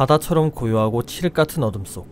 바다처럼 고요하고 칠흑 같은 어둠 속?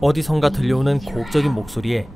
어디선가 들려오는 고혹적인 목소리에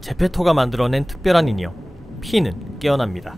제페토가 만들어낸 특별한 인형 피는 깨어납니다.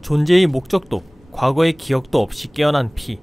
존재의 목적도 과거의 기억도 없이 깨어난 피.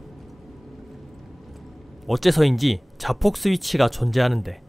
어째서인지 자폭 스위치가 존재하는데.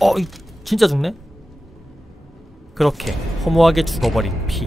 어, 이, 진짜 죽네? 그렇게 허무하게 죽어버린 피.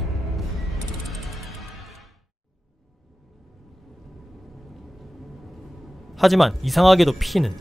하지만 이상하게도 피는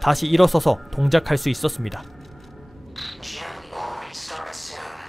다시 일어서서 동작할 수 있었습니다.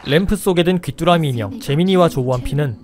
램프 속에 든 귀뚜라미 인형 제미니와 조우한 피는.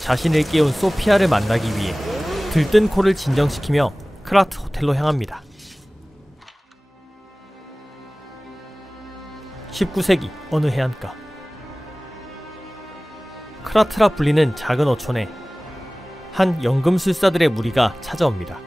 자신을 깨운 소피아를 만나기 위해 들뜬 코를 진정시키며 크라트 호텔로 향합니다. 19세기 어느 해안가 크라트라 불리는 작은 어촌에 한 연금술사들의 무리가 찾아옵니다.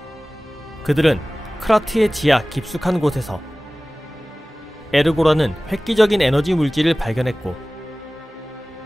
그들은 크라트의 지하 깊숙한 곳에서 에르고라는 획기적인 에너지 물질을 발견했고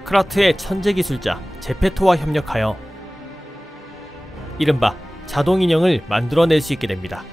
크라트의 천재 기술자 제페토와 협력하여 이른바 자동 인형을 만들어낼 수 있게 됩니다.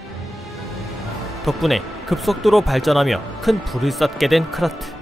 덕분에 급속도로 발전하며 큰 불을 쐈게 된 크라트.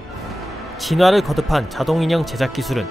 진화를 거듭한 자동 인형 제작 기술은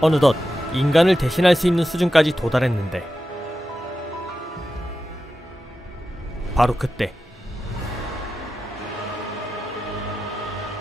어느덧 인간을 대신할 수 있는 수준까지 도달했는데 바로 그때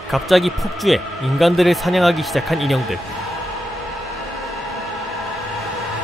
갑자기 폭주해 인간들을 사냥하기 시작한 인형들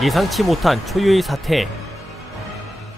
예상치 못한 초유의 사태에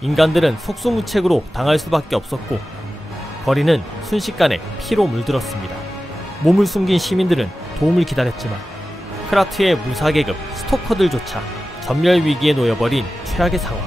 인간들은 속수무책으로 당할 수밖에 없었고 거리는 순식간에 피로 물들었습니다. 몸을 숨긴 시민들은 도움을 기다렸지만 크라트의 무사계급 스토커들조차 전멸 위기에 놓여버린 최악의 상황.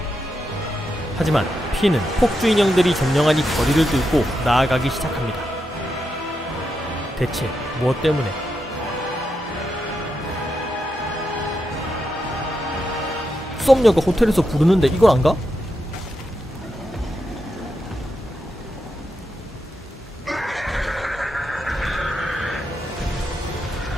하지만 피는 폭주 인형들이 점령하니 거리를 뚫고 나아가기 시작합니다. 대체 무엇 때문에? 썸녀가 호텔에서 부르는데 이걸 안 가?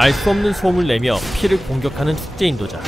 알 수 없는 소음을 내며 피를 공격하는 축제 인도자.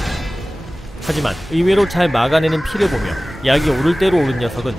하지만 의외로 잘 막아내는 피를 보며 약이 오를 대로 오른 녀석은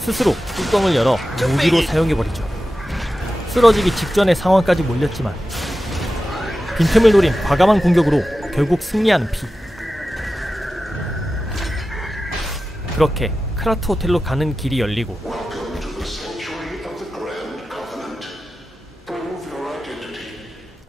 스스로 뚜껑을 열어 무기로 사용해버리죠. 쓰러지기 직전의 상황까지 몰렸지만 빈틈을 노린 과감한 공격으로 결국 승리하는 피. 그렇게 크라트 호텔로 가는 길이 열리고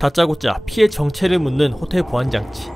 다짜고짜 피의 정체를 묻는 호텔 보안 장치.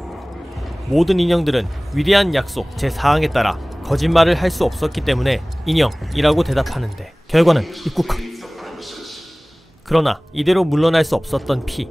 모든 인형들은 위대한 약속 제4항에 따라 거짓말을 할 수 없었기 때문에 인형이라고 대답하는데 결과는 입국 컷. 그러나 이대로 물러날 수 없었던 피.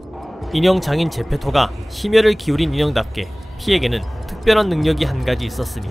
인형 장인 제페토가 심혈을 기울인 인형답게 피에게는 특별한 능력이 한 가지 있었으니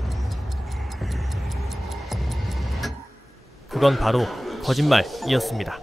그건 바로 거짓말이었습니다.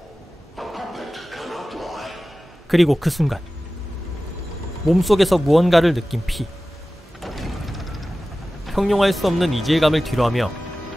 그리고 그 순간 몸속에서 무언가를 느낀 피. 형용할 수 없는 이질감을 뒤로하며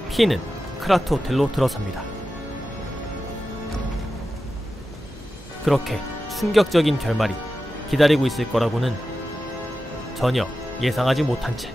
피는 크라트 호텔로 들어섭니다. 그렇게 충격적인 결말이 기다리고 있을 거라고는 전혀 예상하지 못한 채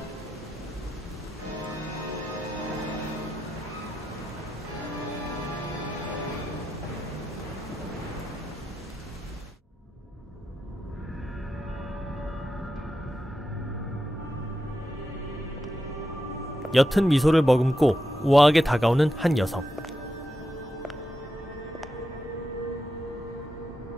옅은 미소를 머금고 우아하게 다가오는 한 여성.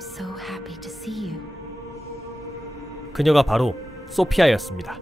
So. 그녀가 바로 소피아였습니다.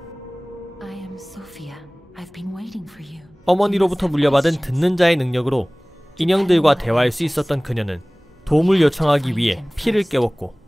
어머니로부터 물려받은 듣는 자의 능력으로 인형들과 대화할 수 있었던 그녀는 도움을 요청하기 위해 피를 깨웠고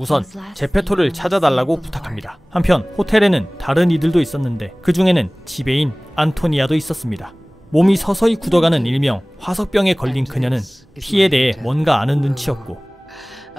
우선 제페토를 찾아달라고 부탁합니다. 한편 호텔에는 다른 이들도 있었는데 그 중에는 지배인 안토니아도 있었습니다. 몸이 서서히 굳어가는 일명 화석병에 걸린 그녀는 피에 대해 뭔가 아는 눈치였고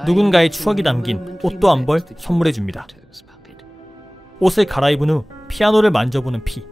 누군가의 추억이 담긴 옷도 한 벌 선물해 줍니다. 옷을 갈아입은 후 피아노를 만져보는 피.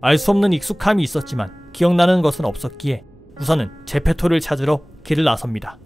알 수 없는 익숙함이 있었지만 기억나는 것은 없었기에 우선은 제페토를 찾으러 길을 나섭니다.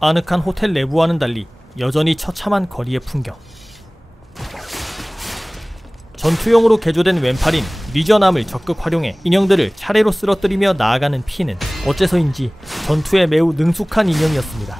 아늑한 호텔 내부와는 달리 여전히 처참한 거리의 풍경. 전투용으로 개조된 왼팔인 리저남을 적극 활용해 인형들을 차례로 쓰러뜨리며 나아가는 피는 어째서인지 전투에 매우 능숙한 인형이었습니다.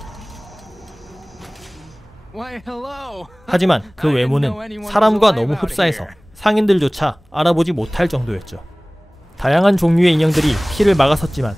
하지만 그 외모는 사람과 너무 흡사해서 상인들조차 알아보지 못할 정도였죠. 다양한 종류의 인형들이 피를 막아섰지만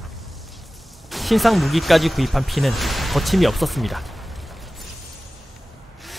신상 무기까지 구입한 피는 거침이 없었습니다.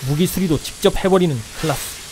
무기 수리도 직접 해버리는 클라스.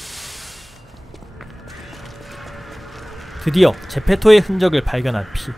드디어 제페토의 흔적을 발견한 피.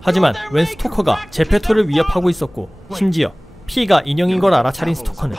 하지만 웬 스토커가 제페토를 위협하고 있었고 심지어 피가 인형인 걸 알아차린 스토커는.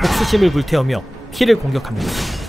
복수심을 불태우며 피를 공격합니다.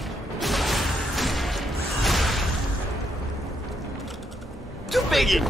Too big it.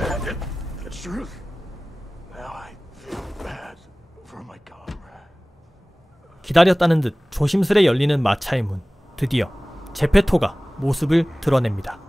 The truth. Now I feel bad for my comrade. 기다렸다는 듯 조심스레 열리는 마차의 문. 드디어 제페토가 모습을 드러냅니다.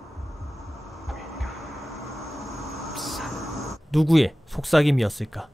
누구의 속삭임이었을까?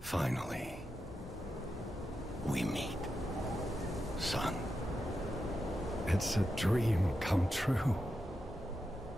Finally, we meet. Son. It's a dream come true.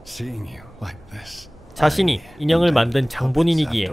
Seeing you like this. 자신이 인형을 만든 장본인이기에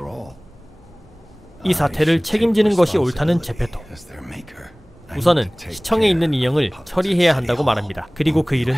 이 사태를 책임지는 것이 옳다는 제페토. 우선은 시청에 있는 인형을 처리해야 한다고 말합니다. 그리고 그 일은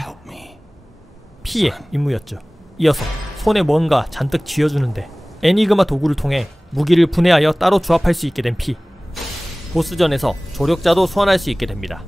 피의 임무였죠. 이어서 손에 뭔가 잔뜩 쥐어주는데 애니그마 도구를 통해 무기를 분해하여 따로 조합할 수 있게 된 피. 보스전에서 조력자도 소환할 수 있게 됩니다.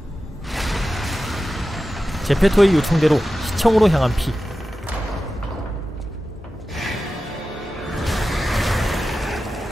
제페토의 요청대로 시청으로 향한 피.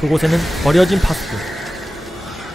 그곳에는 버려진 파수꾼,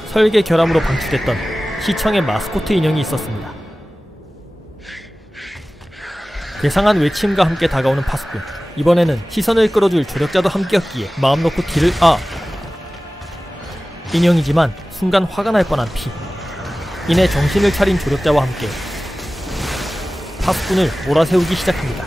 설계 결함으로 방치됐던 시청의 마스코트 인형이 있었습니다. 괴상한 외침과 함께 다가오는 파수꾼. 이번에는 시선을 끌어줄 조력자도 함께였기에 마음 놓고 뒤를 아 인형이지만 순간 화가 날 뻔한 피. 이내 정신을 차린 조력자와 함께 파수꾼을 몰아세우기 시작합니다.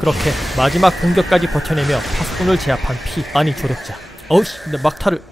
그렇게 마지막 공격까지 버텨내며 파수꾼을 제압한 피 아니 조력자. 어우씨 내 막타를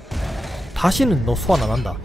다시는 너 소환 안 한다.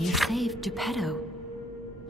You saved Geppetto.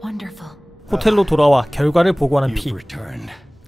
Wonderful. 호텔로 돌아와 결과를 보고하는 피.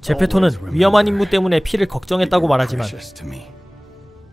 제페토는 위험한 임무 때문에 피를 걱정했다고 말하지만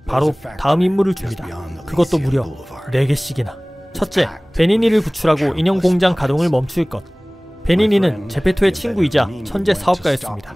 바로 다음 임무를 줍니다. 그것도 무려 4개씩이나. 첫째, 베니니를 구출하고 인형 공장 가동을 멈출 것. 베니니는 제페토의 친구이자 천재 사업가였습니다.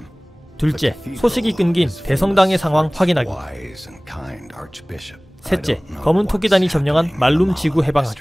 둘째, 소식이 끊긴 대성당의 상황 확인하기. 셋째, 검은 토끼단이 점령한 말룸 지구 해방하기.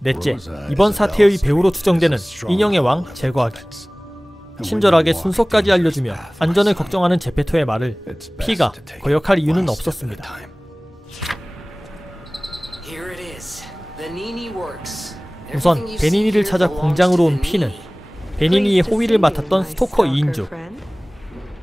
넷째, 이번 사태의 배우로 추정되는 인형의 왕 제거하기. 친절하게 순서까지 알려주며 안전을 걱정하는 제페토의 말을 피가 거역할 이유는 없었습니다. 우선 베니니를 찾아 공장으로 온 피는. 베니니의 호위를 맡았던 스토커 2인조.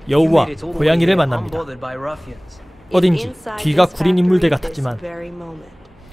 여우와 고양이를 만납니다. 어딘지 뒤가 구린 인물들 같았지만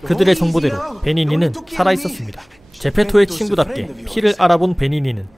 그들의 정보대로 베니니는 살아있었습니다. 제페토의 친구답게 피를 알아본 베니니는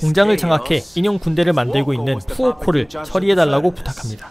공장을 장악해 인형 군대를 만들고 있는 푸오코를 처리해달라고 부탁합니다.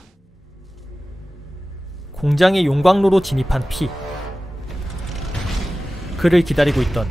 공장의 용광로로 진입한 피. 그를 기다리고 있던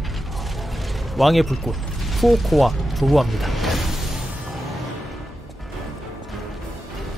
왕의 불꽃 푸오코와 조우합니다.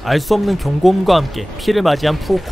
알 수 없는 경고음과 함께 피를 맞이한 푸오코.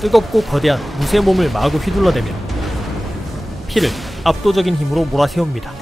뜨겁고 거대한 무쇠 몸을 마구 휘둘러대며 피를 압도적인 힘으로 몰아세웁니다.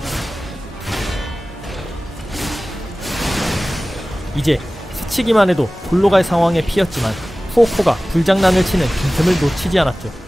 이제 스치기만 해도 굴러갈 상황의 피였지만 푸오코가 불장난을 치는 빈틈을 놓치지 않았죠.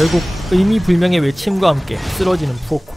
결국 의미 불명의 외침과 함께 쓰러지는 푸오코.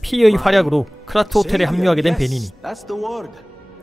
피의 활약으로 크라트 호텔에 합류하게 된 베니니.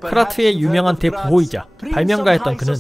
크라트의 유명한 대부호이자 발명가였던 그는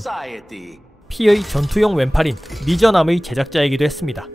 피의 전투용 왼팔인 Legion Arm의 제작자이기도 했습니다.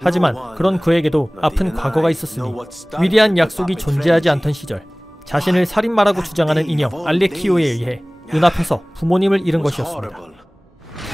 하지만 그런 그에게도 아픈 과거가 있었으니 위대한 약속이 존재하지 않던 시절 자신을 살인마라고 주장하는 인형 알레키오에 의해 눈앞에서 부모님을 잃은 것이었습니다.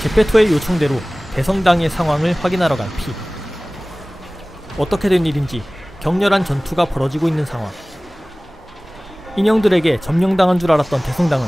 제페토의 요청대로 대성당의 상황을 확인하러 간 피. 어떻게 된 일인지 격렬한 전투가 벌어지고 있는 상황. 인형들에게 점령당한 줄 알았던 대성당은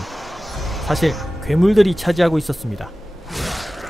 사실 괴물들이 차지하고 있었습니다.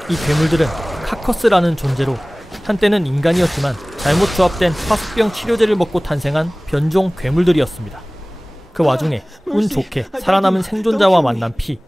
이 괴물들은 카커스라는 존재로 한때는 인간이었지만 잘못 조합된 화석병 치료제를 먹고 탄생한 변종 괴물들이었습니다. 그 와중에 운 좋게 살아남은 생존자와 만난 피.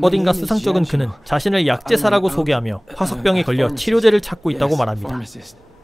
어딘가 수상쩍은 그는 자신을 약제사라고 소개하며 화석병에 걸려 치료제를 찾고 있다고 말합니다.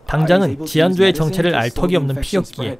당장은 지안조의 정체를 알 턱이 없는 피였기에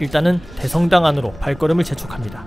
일단은 대성당 안으로 발걸음을 재촉합니다.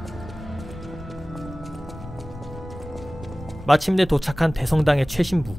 마침내 도착한 대성당의 최신부.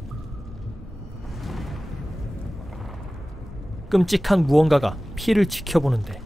끔찍한 무언가가 피를 지켜보는데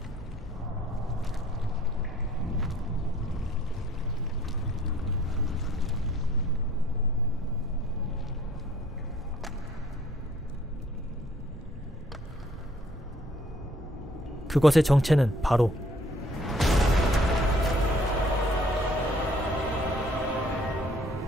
그것의 정체는 바로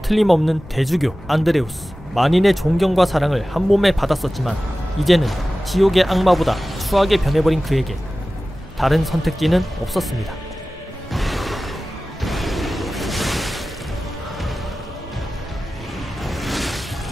틀림없는 대주교 안드레우스 만인의 존경과 사랑을 한 몸에 받았었지만 이제는 지옥의 악마보다 추하게 변해버린 그에게 다른 선택지는 없었습니다.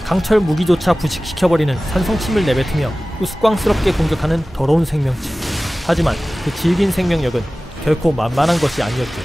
강철 무기조차 부식시켜버리는 산성침을 내뱉으며 우스꽝스럽게 공격하는 더러운 생명체. 하지만 그 질긴 생명력은 결코 만만한 것이 아니었죠.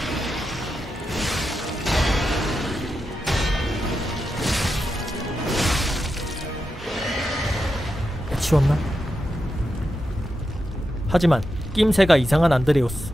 해치웠나? 하지만 낌새가 이상한 안드레우스.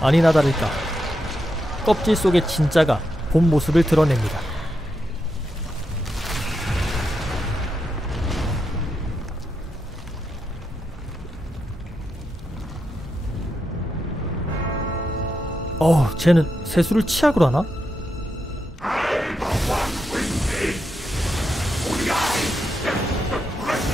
아니나 다를까 껍질 속의 진짜가 본 모습을 드러냅니다. 어, 쟤는 세수를 치약으로 하나?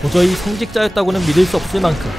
도저히 성직자였다고는 믿을 수 없을 만큼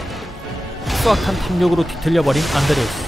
수악한 탐욕으로 뒤틀려버린 안드레우스.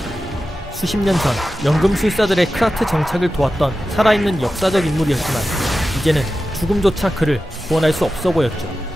수십 년 전 연금술사들의 크라트 정착을 도왔던 살아있는 역사적 인물이었지만 이제는 죽음조차 그를 구원할 수 없어 보였죠.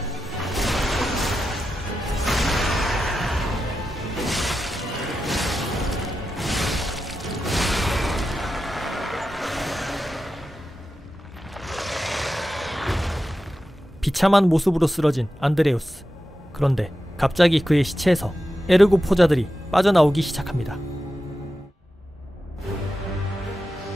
비참한 모습으로 쓰러진 안드레우스. 그런데 갑자기 그의 시체에서 에르고 포자들이 빠져나오기 시작합니다.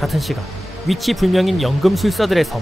같은 시간 위치 불명인 연금술사들의 섬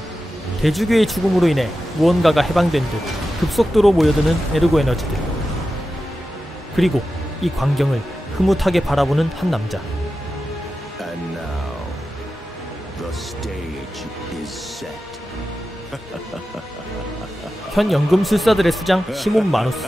대주교의 죽음으로 인해 무언가가 해방된 듯 급속도로 모여드는 에르고 에너지들 그리고 이 광경을 흐뭇하게 바라보는 한 남자 현 연금술사들의 수장 시몬 마누스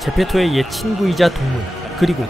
제페토의 옛 친구이자 동문 그리고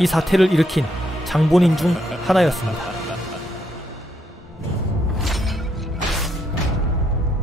이 사태를 일으킨 장본인 중 하나였습니다.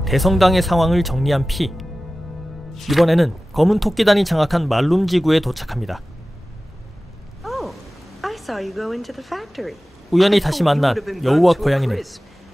대성당의 상황을 정리한 피 이번에는 검은 토끼단이 장악한 말룸 지구에 도착합니다. Oh. 우연히 다시 만난 여우와 고양이는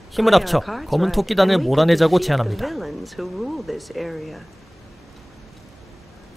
힘을 합쳐 검은 토끼단을 몰아내자고 제안합니다.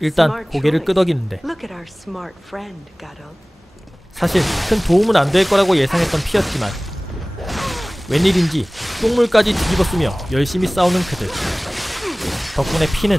일단 고개를 끄덕이는데. 사실 큰 도움은 안 될 거라고 예상했던 피였지만 웬일인지 똥물까지 뒤집어쓰며 열심히 싸우는 그들 덕분에 피는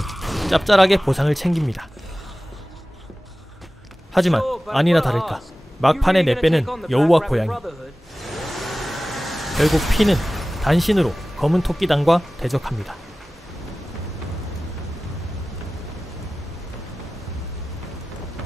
짭짤하게 보상을 챙깁니다. 하지만 아니나 다를까 막판에 내빼는 여우와 고양이 결국 피는 단신으로 검은 토끼단과 대적합니다.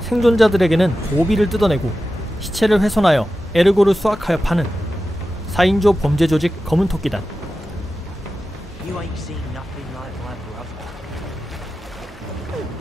생존자들에게는 오비를 뜯어내고 시체를 훼손하여 에르고를 수확하여 파는 4인조 범죄 조직 검은 토끼단.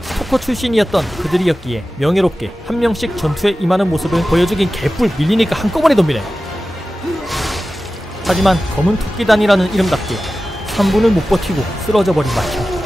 스토커 출신이었던 그들이었기에 명예롭게 한 명씩 전투에 임하는 모습을 보여주긴 개뿔 밀리니까 한꺼번에 덤비네 하지만 검은 토끼단이라는 이름답게 3분을 못 버티고 쓰러져 버린 마청.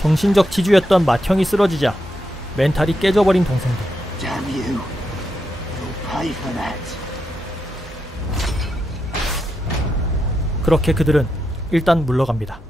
정신적 지주였던 맏형이 쓰러지자 멘탈이 깨져버린 동생들. 그렇게 그들은 일단 물러갑니다.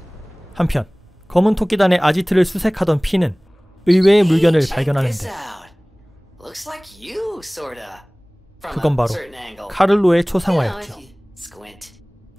한편 검은 토끼단의 아지트를 수색하던 피는 의외의 물건을 발견하는데 Looks like you, sorta. From 그건 a 바로 certain angle. 카를로의 초상화였죠.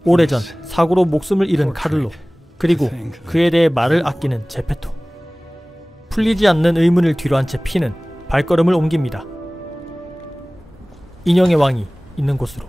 오래전 사고로 목숨을 잃은 카를로 그리고 그에 대해 말을 아끼는 제페토 풀리지 않는 의문을 뒤로한 채 피는 발걸음을 옮깁니다. 인형의 왕이 있는 곳으로.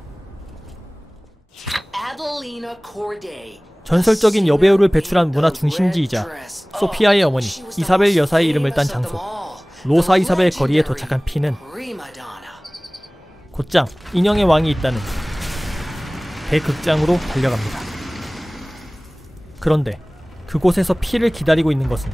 전설적인 여배우를 배출한 문화 중심지이자 소피아의 어머니 이사벨 여사의 이름을 딴 장소 로사 이사벨 거리에 도착한 피는 곧장 인형의 왕이 있다는 대극장으로 달려갑니다. 그런데 그곳에서 피를 기다리고 있는 것은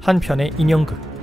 한편의 인형극.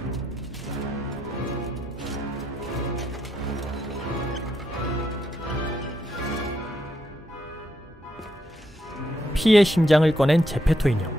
피의 심장을 꺼낸 제페토 인형.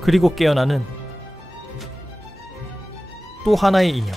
그리고 깨어나는 또 하나의 인형.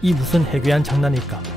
이 무슨 해괴한 장난일까?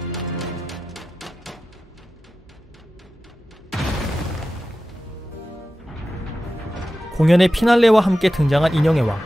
공연의 피날레와 함께 등장한 인형의 왕.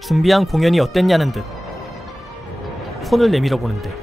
준비한 공연이 어땠냐는 듯 손을 내밀어 보는데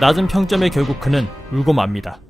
낮은 평점에 결국 그는 울고 맙니다.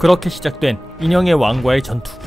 그렇게 시작된 인형의 왕과의 전투.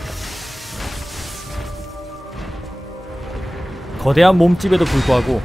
거대한 몸집에도 불구하고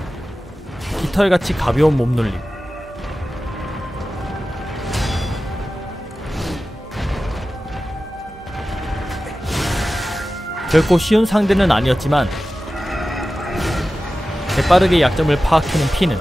깃털같이 가벼운 몸놀림. 결코 쉬운 상대는 아니었지만 재빠르게 약점을 파악해낸 피는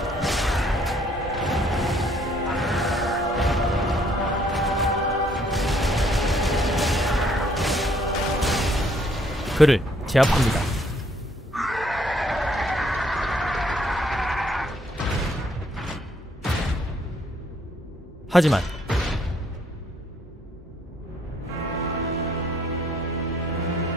그를 제압합니다. 하지만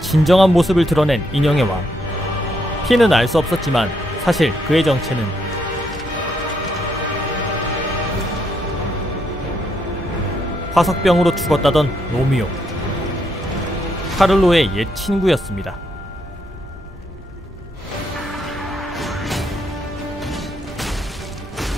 진정한 모습을 드러낸 인형의 왕. 피는 알 수 없었지만 사실 그의 정체는 화석병으로 죽었다던 로미오. 카를로의 옛 친구였습니다.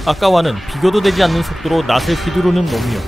아까와는 비교도 되지 않는 속도로 낫을 휘두르는 로미오.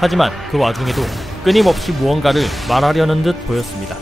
하지만 그 와중에도 끊임없이 무언가를 말하려는 듯 보였습니다.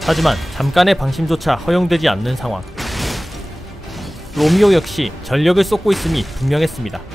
하지만 잠깐의 방심조차 허용되지 않는 상황. 로미오 역시 전력을 쏟고 있음이 분명했습니다.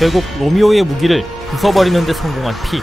결국 로미오의 무기를 부숴버리는 데 성공한 피.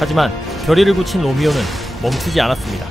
하지만 결의를 굳힌 로미오는 멈추지 않았습니다.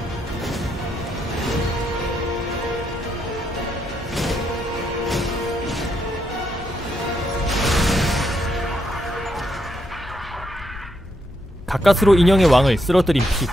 가까스로 인형의 왕을 쓰러뜨린 피.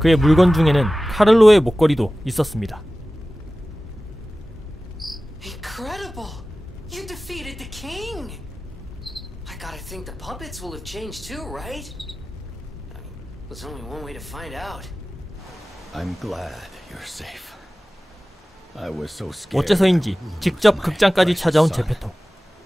그의 물건 중에는 카를로의 목걸이도 있었습니다. Puppets will have changed too, right? I mean, there's only one way to find out. I'm glad you're safe. I was so scared. 어째서인지 직접 극장까지 찾아온 제페토.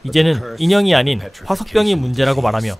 이제는 인형이 아닌 화석병이 문제라고 말하며.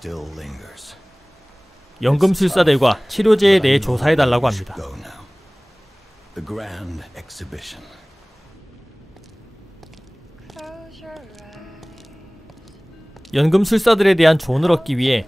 연금술사들과 치료제에 대해 조사해달라고 합니다. The grand exhibition. 연금술사들에 대한 조언을 얻기 위해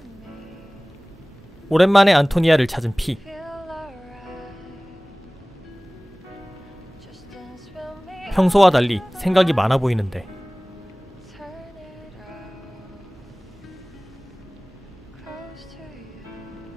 오랜만에 안토니아를 찾은 피. 평소와 달리 생각이 많아 보이는데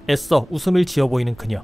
애써 웃음을 지어 보이는 그녀.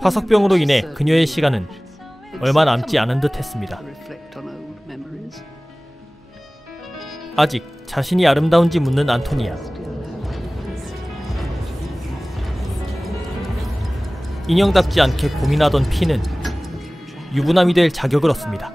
화석병으로 인해 그녀의 시간은 얼마 남지 않은 듯 했습니다. 아직 자신이 아름다운지 묻는 안토니아. 인형답지 않게 고민하던 피는 유부남이 될 자격을 얻습니다.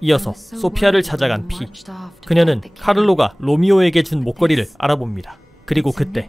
이어서 소피아를 찾아간 피. 그녀는 카를로가 로미오에게 준 목걸이를 알아봅니다. 그리고 그때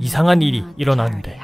이상한 일이 일어나는데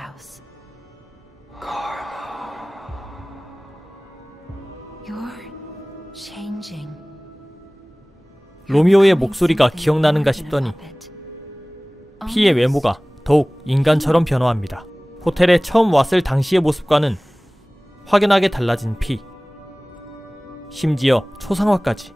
You're changing. 로미오의 목소리가 기억나는가 싶더니 피의 외모가 더욱 인간처럼 변화합니다. 호텔에 처음 왔을 당시의 모습과는 확연하게 달라진 피. 심지어 초상화까지.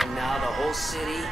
And now the whole city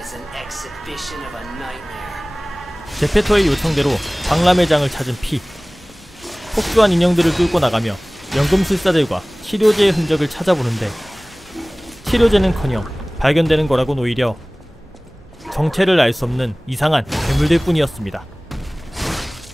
is an exhibition of a nightmare. 제페토의 요청대로 박람회장을 찾은 피. 폭주한 인형들을 끌고 나가며 연금술사들과 치료제의 흔적을 찾아보는데 치료제는커녕 발견되는 거라곤 오히려 정체를 알 수 없는 이상한 괴물들 뿐이었습니다.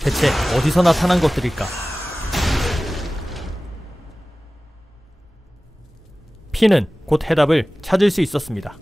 대체 어디서 나타난 것들일까? 피는 곧 해답을 찾을 수 있었습니다.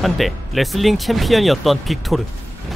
한때 레슬링 챔피언이었던 빅토르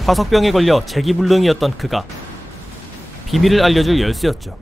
화석병에 걸려 재기불능이었던 그가 비밀을 알려줄 열쇠였죠.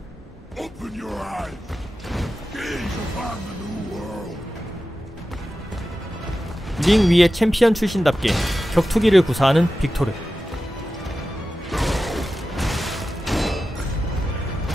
링 위에 챔피언 출신답게 격투기를 구사하는 빅토르.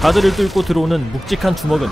가드를 뚫고 들어오는 묵직한 주먹은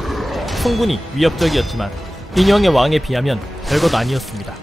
충분히 위협적이었지만 인형의 왕에 비하면 별것 아니었습니다.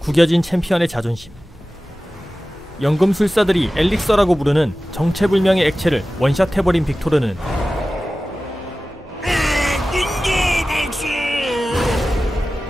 구겨진 챔피언의 자존심. 연금술사들이 엘릭서라고 부르는 정체불명의 액체를 원샷해버린 빅토르는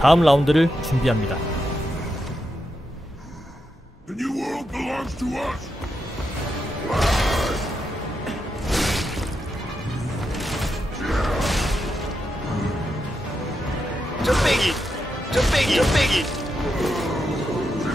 다음 라운드를 준비합니다.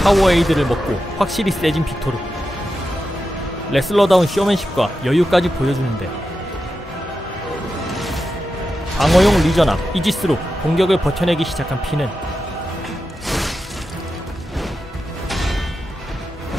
파워에이드를 먹고 확실히 세진 빅토르. 레슬러다운 쇼맨십과 여유까지 보여주는데 방어용 Legion Arm 이지스로 공격을 버텨내기 시작한 피는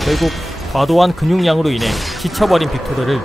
결국 과도한 근육량으로 인해 지쳐버린 빅토르를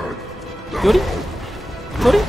요리? 요리?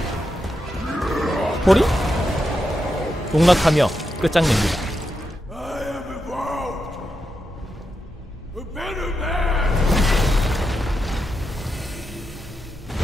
보리? 농락하며 끝장냅니다.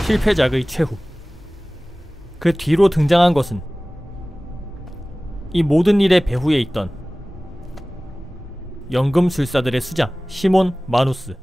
실패작의 최후. 그 뒤로 등장한 것은 이 모든 일의 배후에 있던 연금술사들의 수장 시몬 마누스.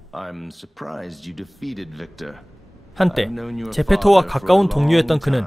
한때 제페토와 가까운 동료였던 그는.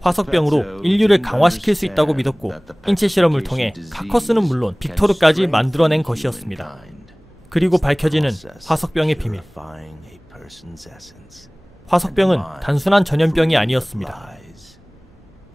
화석병으로 인류를 강화시킬 수 있다고 믿었고 인체 실험을 통해 카커스는 물론 빅토르까지 만들어낸 것이었습니다. 그리고 밝혀지는 화석병의 비밀. 화석병은 단순한 전염병이 아니었습니다.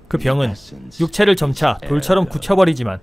그 병은 육체를 점차 돌처럼 굳혀버리지만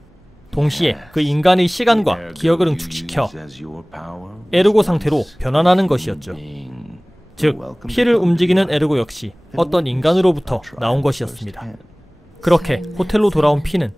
동시에 그 인간의 시간과 기억을 응축시켜 에르고 상태로 변환하는 것이었죠. 즉, 피를 움직이는 에르고 역시 어떤 인간으로부터 나온 것이었습니다. 그렇게 호텔로 돌아온 피는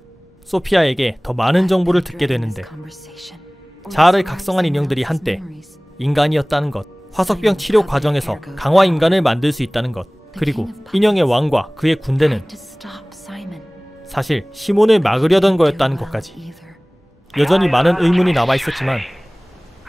소피아에게 더 많은 정보를 듣게 되는데 자아를 각성한 인형들이 한때 인간이었다는 것, 화석병 치료 과정에서 강화 인간을 만들 수 있다는 것, 그리고 인형의 왕과 그의 군대는 사실 시몬을 막으려던 거였다는 것까지 여전히 많은 의문이 남아 있었지만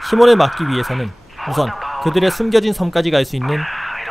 시몬을 막기 위해서는 우선 그들의 숨겨진 섬까지 갈 수 있는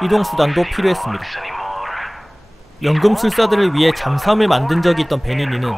이동 수단도 필요했습니다. 연금술사들을 위해 잠수함을 만든 적이 있던 베니니는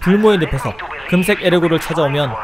불모의 늪에서 금색 에르고를 찾아오면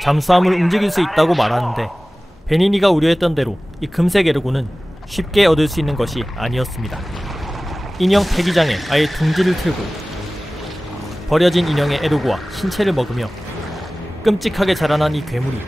잠수함을 움직일 수 있다고 말하는데 베니니가 우려했던 대로 이 금색 에르고는 쉽게 얻을 수 있는 것이 아니었습니다. 인형 폐기장에 아예 둥지를 틀고 버려진 인형의 에르고와 신체를 먹으며 끔찍하게 자라난 이 괴물이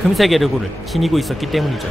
금색 에르고를 지니고 있었기 때문이죠.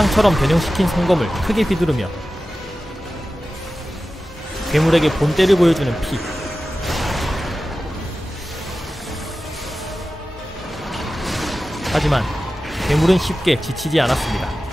창처럼 변형시킨 성검을 크게 휘두르며 괴물에게 본때를 보여주는 피 하지만 괴물은 쉽게 지치지 않았습니다.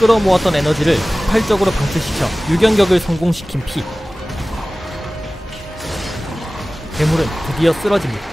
끌어모았던 에너지를 폭발적으로 방출시켜 유경격을 성공시킨 피. 괴물은 드디어 쓰러집니다.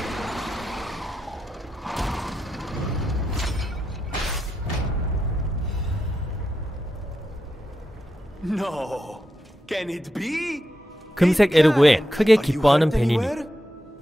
금색 에르고에 크게 기뻐하는 베니니.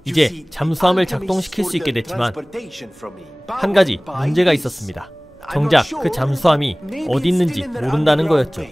이제 잠수함을 작동시킬 수 있게 됐지만 한 가지 문제가 있었습니다. 정작 그 잠수함이 어디 있는지 모른다는 거였죠.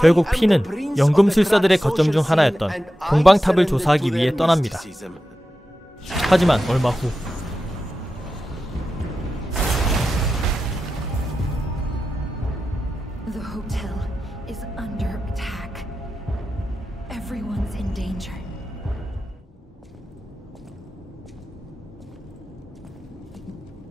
결국 피는 연금술사들의 거점 중 하나였던 공방탑을 조사하기 위해 떠납니다. 하지만 얼마 후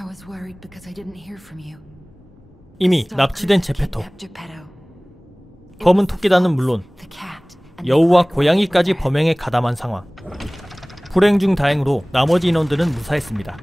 I was worried because I didn't hear from you. 이미 납치된 제페토. 검은 토끼단은 물론 The cat and 여우와 고양이까지 범행에 가담한 상황 불행 중 다행으로 나머지 인원들은 무사했습니다.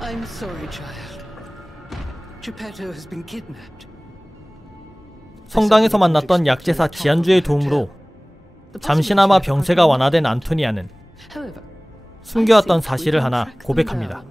I'm sorry, child. Geppetto has been kidnapped. 성당에서 만났던 약제사 지안주의 도움으로 잠시나마 병세가 완화된 안토니아는 숨겨왔던 사실을 하나 고백합니다.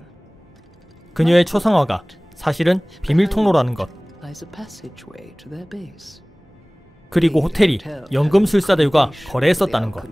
그녀의 초상화가 사실은 비밀 통로라는 것. 그리고 호텔이 연금술사들과 거래했었다는 것.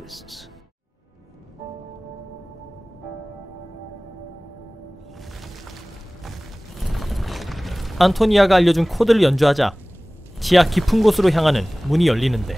안토니아가 알려준 코드를 연주하자 지하 깊은 곳으로 향하는 문이 열리는데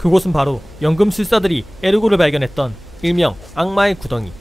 그곳은 바로 연금술사들이 에르고를 발견했던 일명 악마의 구덩이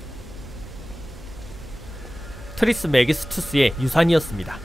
트리스메기스투스의 유산이었습니다.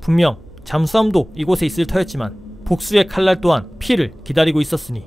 분명 잠수함도 이곳에 있을 터였지만 복수의 칼날 또한 피를 기다리고 있었으니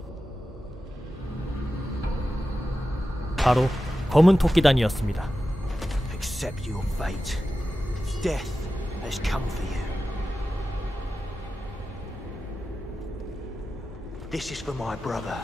바로 검은 토끼단이었습니다. Accept your fate. Death has come for you. This is for my brother.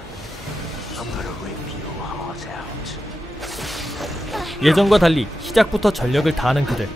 I'm gonna rip your heart out. 예전과 달리 시작부터 전력을 다하는 그들.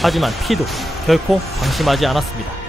하지만 피도 결코 방심하지 않았습니다.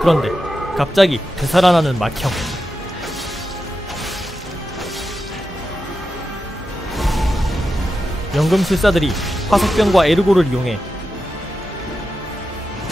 그런데 갑자기 되살아나는 막형. 연금술사들이 화석병과 에르고를 이용해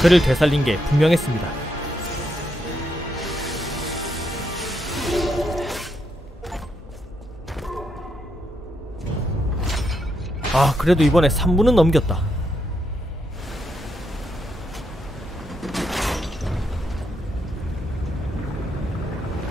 그를 되살린 게 분명했습니다. 아, 그래도 이번에 3분은 넘겼다.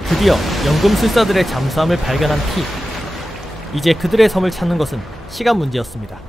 드디어 연금술사들의 잠수함을 발견한 피. 이제 그들의 섬을 찾는 것은 시간 문제였습니다.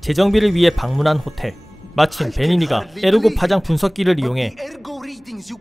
재정비를 위해 방문한 호텔. 마침 베니니가 에르고 파장 분석기를 이용해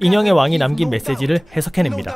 인형의 왕이 남긴 메시지를 해석해냅니다.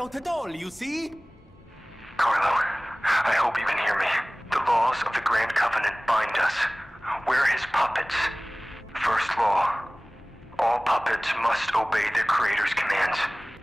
All puppets must obey their creator's commands.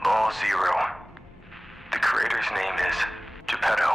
Law zero. The creator's name is Geppetto.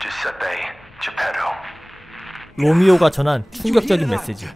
Giuseppe Geppetto. 로미오가 전한 충격적인 메시지.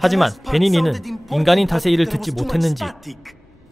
하지만 베니니는 인간인 탓에 이를 듣지 못했는지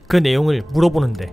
그 내용을 물어보는데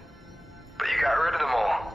But you got rid of them all.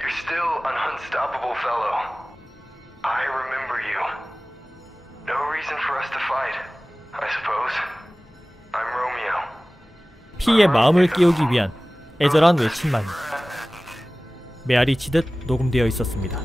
You're still an unstoppable fellow. I remember you. No reason for us to fight, I suppose. I'm Romeo. 피의 마음을 깨우기 위한 애절한 외침만이 메아리 치듯 녹음되어 있었습니다.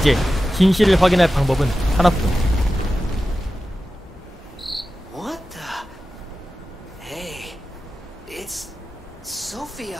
이제 진실을 확인할 방법은 하나뿐. What the? Hey, it's Sophia.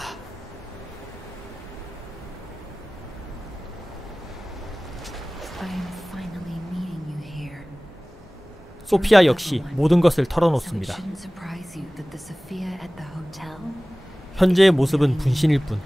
I am finally meeting you here. 소피아 역시 모든 것을 털어놓습니다. shouldn't surprise you that the Sophia at the hotel. 현재의 모습은 분신일 뿐.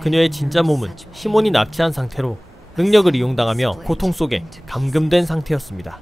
그녀의 진짜 몸은 시몬이 납치한 상태로 능력을 이용당하며 고통 속에 감금된 상태였습니다.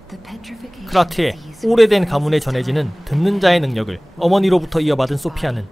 크라트의 오래된 가문에 전해지는. 듣는 자의 능력을 어머니로부터 이어받은 소피아는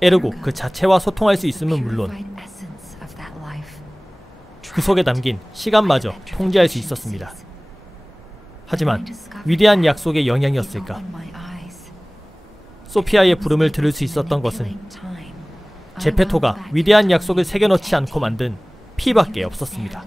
에르고 그 자체와 소통할 수 있음은 물론. 그 속에 담긴 시간마저 통제할 수 있었습니다. 하지만 위대한 약속의 영향이었을까? 소피아의 부름을 들을 수 있었던 것은. 제페토가 위대한 약속을 새겨넣지 않고 만든 피밖에 없었습니다.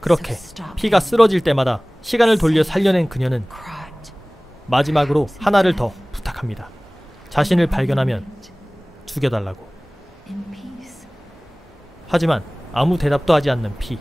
그렇게 피가 쓰러질 때마다 시간을 돌려 살려낸 그녀는. 마지막으로 하나를 더 부탁합니다. 자신을 발견하면 죽여달라고. 하지만 아무 대답도 하지 않는 피.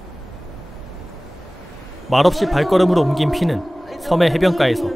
말없이 발걸음으로 옮긴 피는 섬의 해변가에서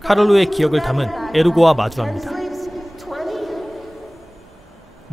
카를로의 기억을 담은 에르고와 마주합니다.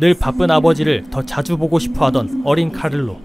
늘 바쁜 아버지를 더 자주 보고 싶어 하던 어린 카를로.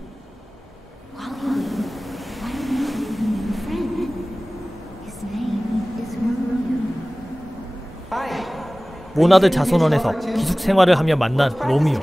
모나드 자손원에서 기숙 생활을 하며 만난 로미오.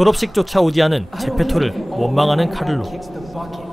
졸업식조차 오지 않은 제페토를 원망하는 카를로. Kicks the bucket.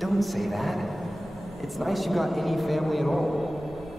Don't say that. It's nice you got any family at all.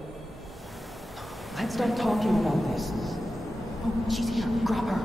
Let's stop talking about this. Oh, she's here. Grab her.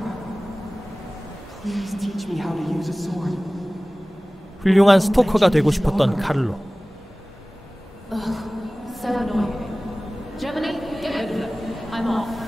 Please teach me how to use a sword. 훌륭한 스토커가 되고 싶었던 카를로. So annoying. Germany, get over it. I'm off.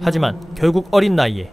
하지만 결국 어린 나이에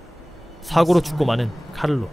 사고로 죽고 마는 카를로.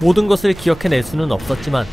모든 것을 기억해낼 수는 없었지만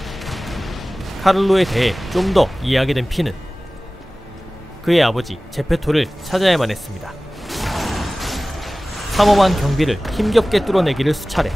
카를로에 대해 좀 더 이해하게 된 피는 그의 아버지 제페토를 찾아야만 했습니다. 삼엄한 경비를 힘겹게 뚫어내기를 수차례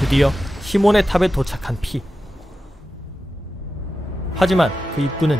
드디어 시몬의 탑에 도착한 피. 하지만 그 입구는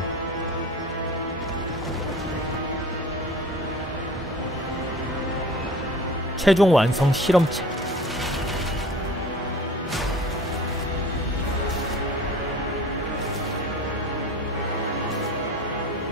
최종 완성 실험체.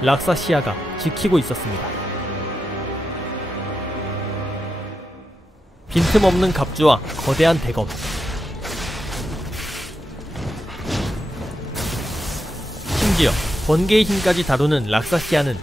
락사시아가 지키고 있었습니다. 빈틈없는 갑주와 거대한 대검. 심지어 번개의 힘까지 다루는 락사시아는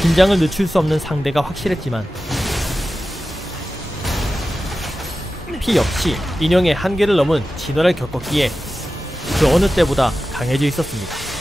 긴장을 늦출 수 없는 상대가 확실했지만 피 역시 인형의 한계를 넘은 진화를 겪었기에 그 어느 때보다 강해져 있었습니다.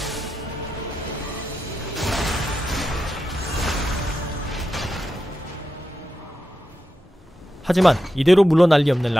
하지만 이대로 물러날 리 없는.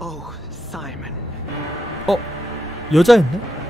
Oh, Simon. 어? 여자였네?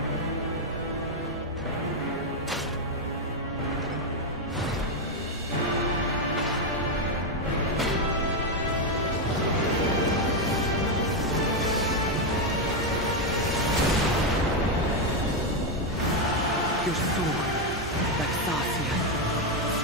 Vexasia,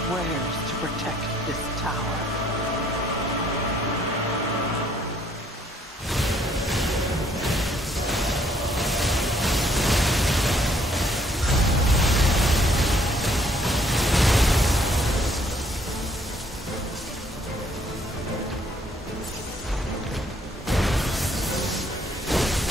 swears to protect this tower.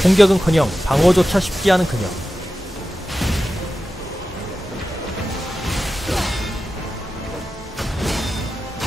공격은커녕 방어조차 쉽지 않은 그녀.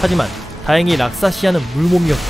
하지만 다행히 락사시아는 물몸이었고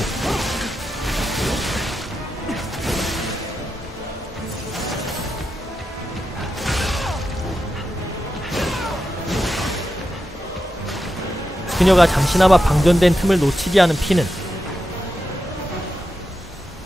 그녀가 잠시나마 방전된 틈을 놓치지 않은 피는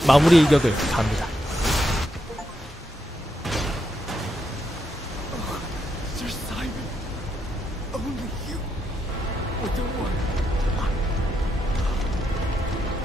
마무리 일격을 갑니다.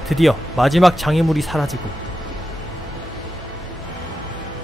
드디어 마지막 장애물이 사라지고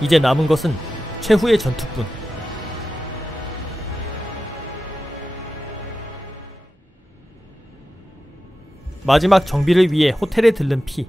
이제 남은 것은 최후의 전투뿐. 마지막 정비를 위해 호텔에 들른 피.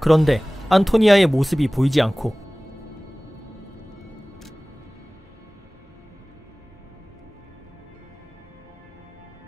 그런데 안토니아의 모습이 보이지 않고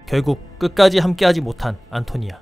결국 끝까지 함께하지 못한 안토니아.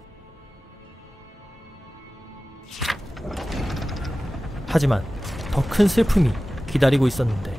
하지만 더 큰 슬픔이 기다리고 있었는데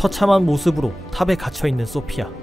처참한 모습으로 탑에 갇혀 있는 소피아.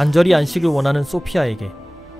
간절히 안식을 원하는 소피아에게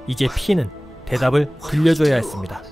이제 피는 대답을 들려줘야 했습니다.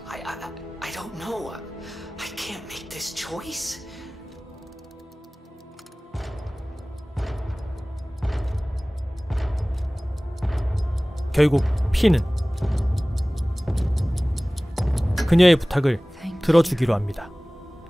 결국 피는 그녀의 부탁을 들어주기로 합니다.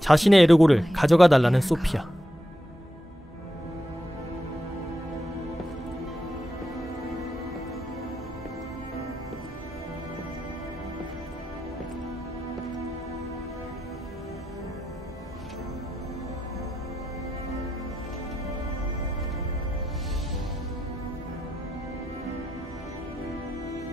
자신의 에르고를 가져가 달라는 소피아.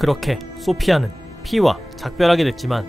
그렇게 소피아는 피와 작별하게 됐지만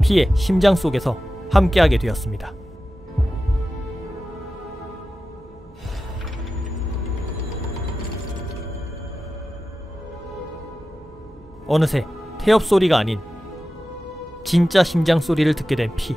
피의 심장 속에서 함께하게 되었습니다. 어느새 태엽 소리가 아닌 진짜 심장 소리를 듣게 된 피.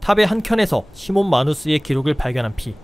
탑의 한 켠에서 시몬 마누스의 기록을 발견한 피.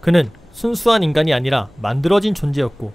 그는 순수한 인간이 아니라 만들어진 존재였고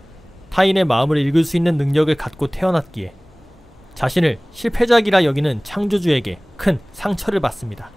타인의 마음을 읽을 수 있는 능력을 갖고 태어났기에 자신을 실패작이라 여기는 창조주에게 큰 상처를 받습니다.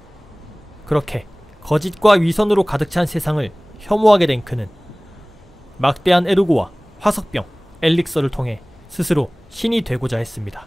그렇게 거짓과 위선으로 가득 찬 세상을 혐오하게 된 그는 막대한 에르고와 화석병, 엘릭서를 통해 스스로 신이 되고자 했습니다.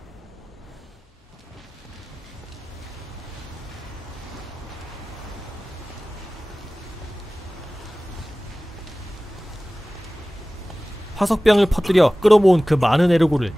화석병을 퍼뜨려 끌어모은 그 많은 에르고를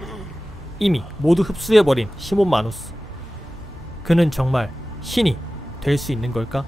이미 모두 흡수해버린 시몬 마누스. 그는 정말 신이 될 수 있는 걸까?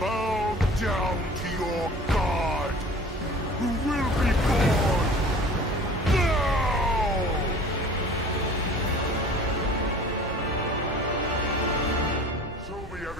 Bow down to your God, who will be born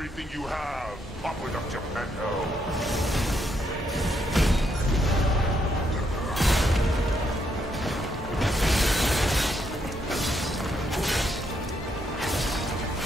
everything you have, Aqueduct Geppetto.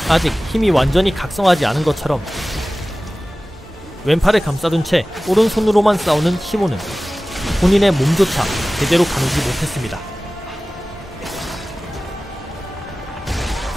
아직 힘이 완전히 각성하지 않은 것처럼 왼팔을 감싸둔 채 오른손으로만 싸우는 시몬은 본인의 몸조차 제대로 가누지 못했습니다.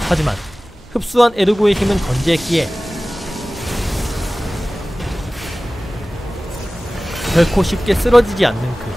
하지만 흡수한 에르고의 힘은 건재했기에 결코 쉽게 쓰러지지 않는 그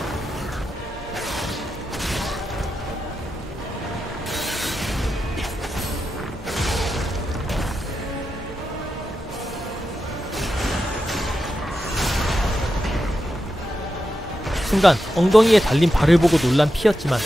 순간 엉덩이에 달린 발을 보고 놀란 피였지만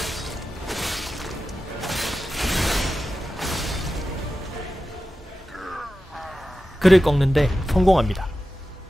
그를 꺾는데 성공합니다.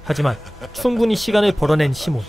하지만 충분히 시간을 벌어낸 시몬.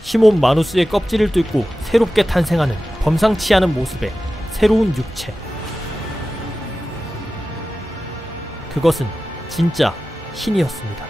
시몬 마누스의 껍질을 뚫고 새롭게 탄생하는 범상치 않은 모습의 새로운 육체. 그것은 진짜 신이었습니다.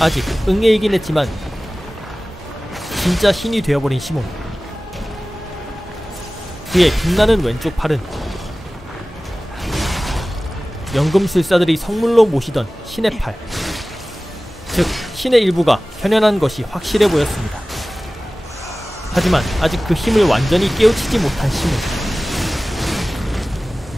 아직 응애이긴 했지만 진짜 신이 되어버린 시몬 그의 빛나는 왼쪽 팔은 연금술사들이 성물로 모시던 신의 팔, 즉 신의 일부가 현현한 것이 확실해 보였습니다. 하지만 아직 그 힘을 완전히 깨우치지 못한 시몬.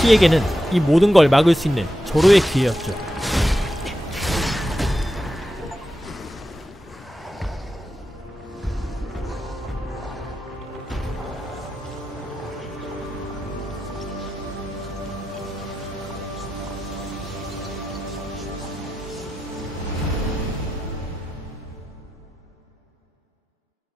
피에게는 이 모든 걸 막을 수 있는 절호의 기회였죠.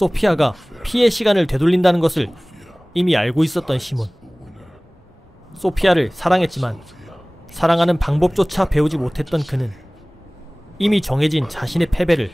소피아가 피의 시간을 되돌린다는 것을 이미 알고 있었던 시몬. 소피아를 사랑했지만 사랑하는 방법조차 배우지 못했던 그는 이미 정해진 자신의 패배를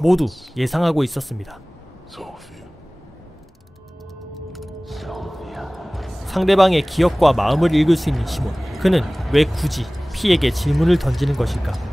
모두 예상하고 있었습니다. 상대방의 기억과 마음을 읽을 수 있는 시몬. 그는 왜 굳이 피에게 질문을 던지는 것일까?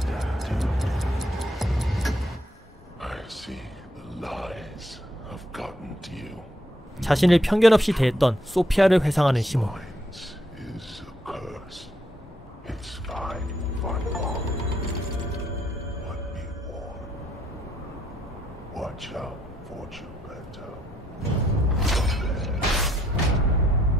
자신을 편견 없이 대했던 소피아를 회상하는 시몬.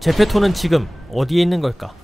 제페토는 지금 어디에 있는 걸까?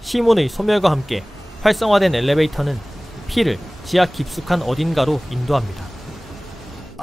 시몬의 소멸과 함께 활성화된 엘리베이터는 피를 지하 깊숙한 어딘가로 인도합니다.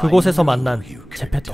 그곳에서 만난 제페토.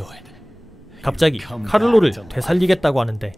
갑자기 카를로를 되살리겠다고 하는데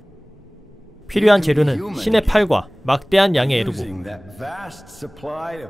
필요한 재료는 신의 팔과 막대한 양의 에르고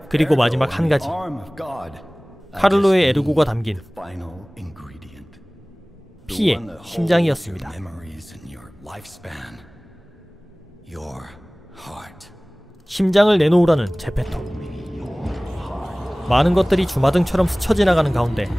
그리고 마지막 한 가지 카를로의 에르고가 담긴 피의 심장이었습니다. 심장을 내놓으라는 제페토. 많은 것들이 주마등처럼 스쳐 지나가는 가운데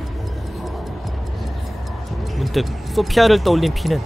문득 소피아를 떠올린 피는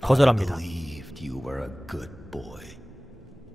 거절합니다.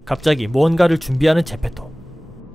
갑자기 무언가를 준비하는 제페토.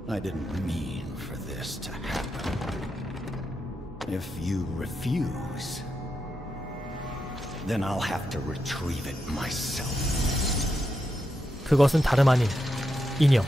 I didn't mean for this to happen. If you refuse, then I'll have to retrieve it myself. 그것은 다름 아닌 인형.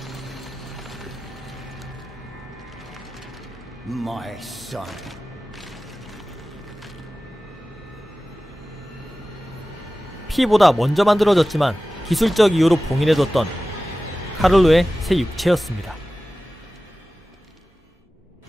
My son. 피보다 먼저 만들어졌지만 기술적 이유로 봉인해뒀던 카를로의 새 육체였습니다.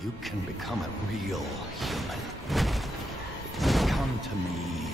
You can become a real human. Come to me,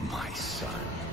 my son.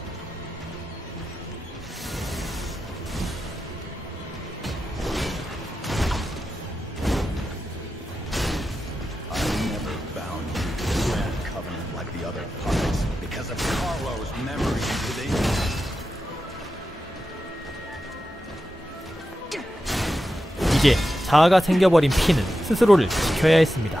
자아가 생겨버린 피는 스스로를 지켜야 했습니다.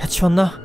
해치웠나?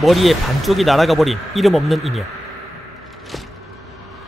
머리에 반쪽이 날아가 버린 이름 없는 인형.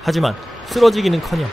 하지만 쓰러지기는커녕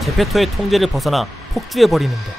제페토의 통제를 벗어나 폭주해 버리는데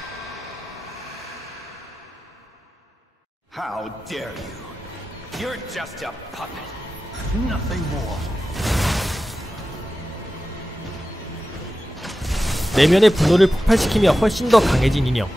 How dare you? You're just a puppet. Nothing more. 내면의 분노를 폭발시키며 훨씬 더 강해진 인형.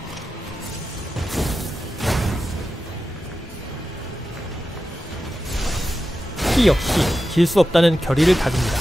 피 역시 질 수 없다는 결의를 다집니다.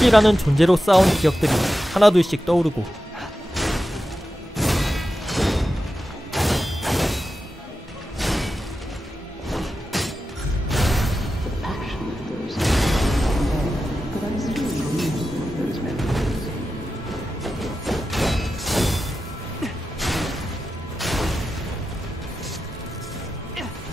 피라는 존재로 쌓아온 기억들이 하나둘씩 떠오르고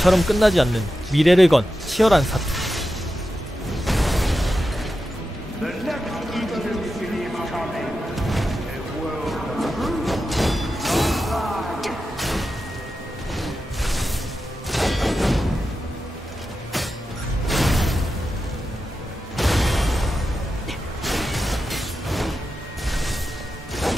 좀처럼 끝나지 않는 미래를 건 치열한 사투.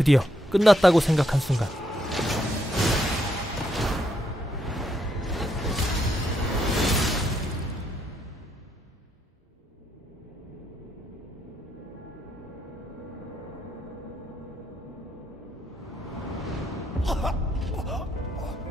드디어 끝났다고 생각한 순간.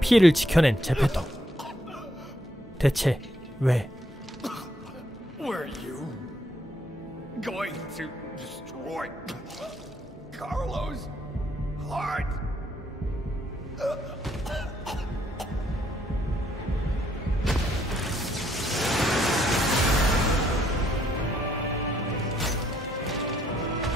피해를 지켜낸 제페토 대체 왜?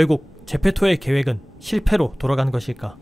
결국 제페토의 계획은 실패로 돌아간 것일까?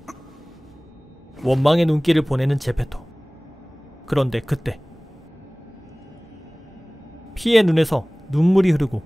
원망의 눈길을 보내는 제페토. 그런데 그때 피의 눈에서 눈물이 흐르고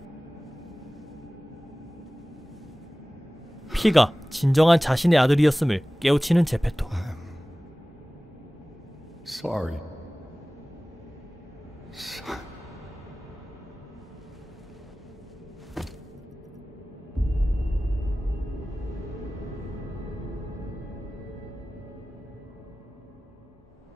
피가 진정한 자신의 아들이었음을 깨우치는 제페토. Sorry.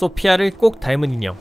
소피아를 꼭 닮은 인형.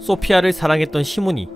소피아를 사랑했던 시몬이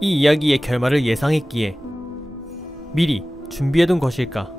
이 이야기의 결말을 예상했기에 미리 준비해둔 것일까?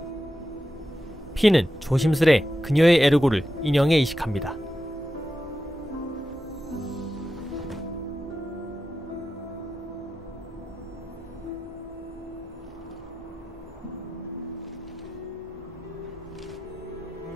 피는 조심스레 그녀의 에르고를 인형에 이식합니다.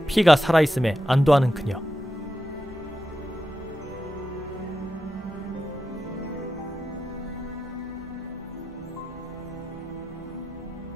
피가 살아있음에 안도하는 그녀.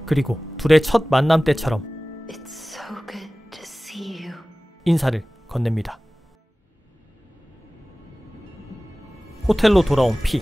그리고 둘의 첫 만남 때처럼 It's so good to see you. 인사를 건넵니다. 호텔로 돌아온 피.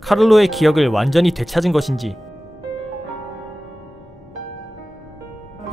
카를로의 기억을 완전히 되찾은 것인지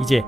이제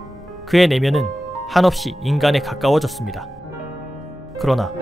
그의 내면은 한없이 인간에 가까워졌습니다. 그러나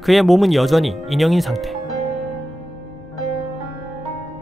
그의 몸은 여전히 인형인 상태.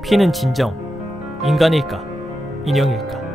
피는 진정 인간일까? 인형일까?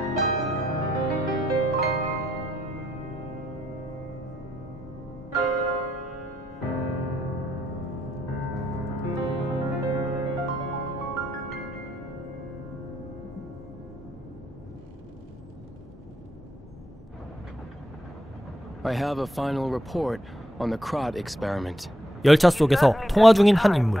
I have a final report on the Krot experiment. 열차 속에서 통화 중인 한 인물.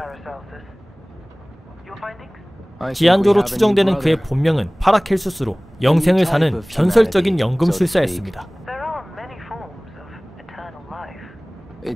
지안조로 추정되는. 그의 본명은 파라켈수스로 영생을 사는 전설적인 연금술사였습니다.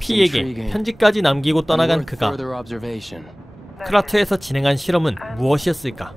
피에게 편지까지 남기고 떠나간 그가. 크라트에서 진행한 실험은 무엇이었을까?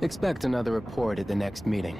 Expect another report at the next meeting.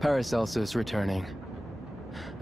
Paracelsus returning.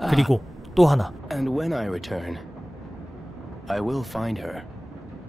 Ah, 그리고 또 하나. and when I return, I will find her.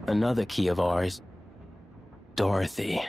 Another key of ours. Dorothy.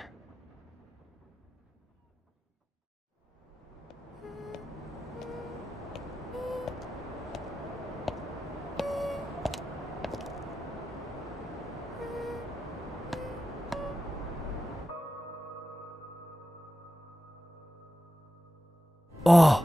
아,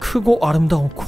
크고 아름다운 코.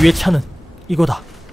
위의 차는 이거다.